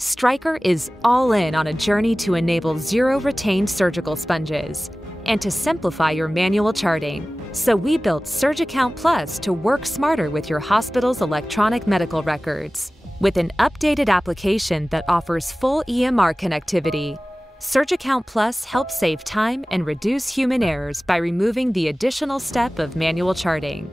Stryker is all in on a journey to enable zero retained surgical sponges and to simplify your manual charting. So we built SurgiCount Plus to work smarter with your hospital's electronic medical records. With an updated application that offers full EMR connectivity, SurgiCount Plus helps save time and reduce human errors by removing the additional step of manual charting.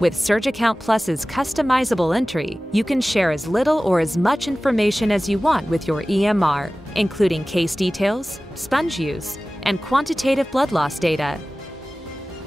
With SurgiCount Plus's customizable entry, you can share as little or as much information as you want with your EMR, including case details, sponge use, and quantitative blood loss data,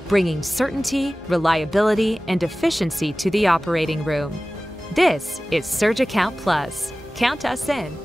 bringing certainty, reliability, and efficiency to the operating room. This is SurgiCount Plus. Count us in.